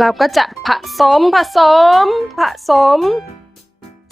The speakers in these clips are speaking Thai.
เราก็จะผสมผสมผสม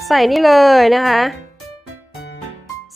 ใส่นี่เลยนะคะ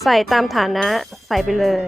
ใส่ตามฐานะใส่ไปเลย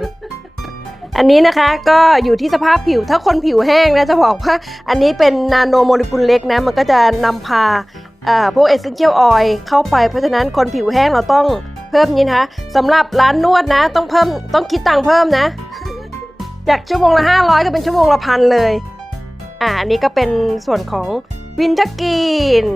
อันนี้นะคะก็อยู่ที่สภาพผิวถ้าคนผิวแห้งนะจะบอกว่า อันนี้เป็นนาโนโมเลกุลเล็กนะ มันก็จะนำพาพวกเอเซนเชียลออยเข้าไปเพราะฉะนั้นคนผิวแห้งเราต้องเพิ่มนี้นะคะสำหรับร้านนวดนะ ต้องเพิ่มต้องคิดตังค์เพิ่มนะ จากชั่วโมงละ500 ก็เป็นชั่วโมงละพันเลย อ่าอันนี้ก็เป็นส่วนของวินเทกรีน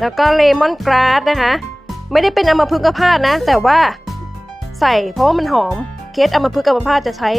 แล้วก็เลมอนกราสนะคะ ไม่ได้เป็นอมพึกษ์อพาตนะ แต่ว่าใส่เพราะว่ามันหอม เคสอมพึกษ์อพาตจะใช้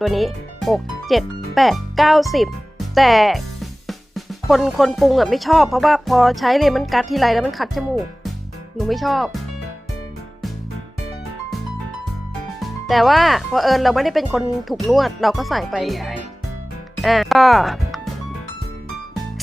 ตัวนี้ 6 7 8 9 10 แต่คนคนปรุงอะไม่ชอบเพราะว่าพอใช้เลมอนกราสทีไรแล้วมันคัดจมูก หนูไม่ชอบ แต่ว่าพอเอิญเราไม่ได้เป็นคนถูกนวดเราก็ใส่ไป อะก็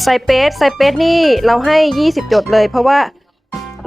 ไซเปสไซเปสนี่เราให้ 20หยดเลย เพราะว่า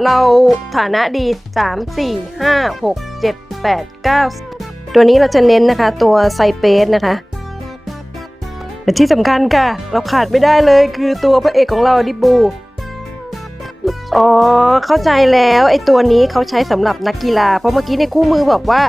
เราฐานะดี 3 4 5 6 7 8 9 ตัวนี้เราจะเน้นนะคะ ตัวไซเปสนะคะแต่ที่สำคัญค่ะ เราขาดไม่ได้เลยคือตัวพระเอกของเราดิบู อ๋อ เข้าใจแล้วไอ้ตัวนี้เขาใช้สำหรับนักกีฬา เพราะเมื่อกี้ในคู่มือบอกว่า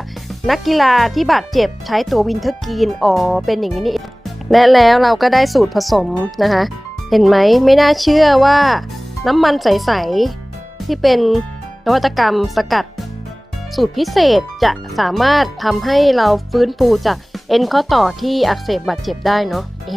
นักกีฬาที่บาดเจ็บใช้ตัววินเทอร์กรีนอ๋อเป็นอย่างนี้นี่และแล้วเราก็ได้สูตรผสมนะคะ เห็นไหมไม่น่าเชื่อว่าน้ำมันใส ๆ ที่เป็นนวัตกรรมสกัด สูตรพิเศษจะสามารถทำให้เราฟื้นฟูจากเอ็นข้อต่อที่อักเสบบาดเจ็บได้เนาะเอ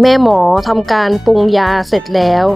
แม่หมอทำการปรุงยาเสร็จแล้ว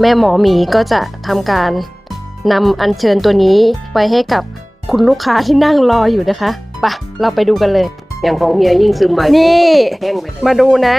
แม่หมอหมีก็จะทำการนำอัญเชิญตัวนี้ไปให้กับ คุณลูกค้าที่นั่งรออยู่นะคะไปะเราไปดูกันเลย อย่างของเฮียยิ่งซึมไปนี่ แห้งไปเลยมาดูนะ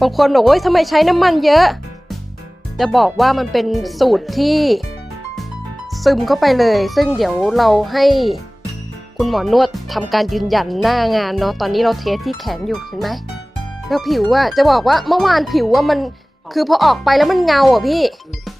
บางคนบอกว่าทำไมใช้น้ำมันเยอะ จะบอกว่ามันเป็นสูตรที่ซึมเข้าไปเลย ซึ่งเดี๋ยวเราให้คุณหมอนวดทำการยืนยันหน้างานเนาะ ตอนนี้เราเทสที่แขนอยู่เห็นไหม แล้วผิวอะจะบอกว่าเมื่อวานผิวว่ามันคือพอออกไปแล้วมันเงาอะพี่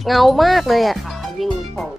เงามากเลยอะขายิ่งผ่อง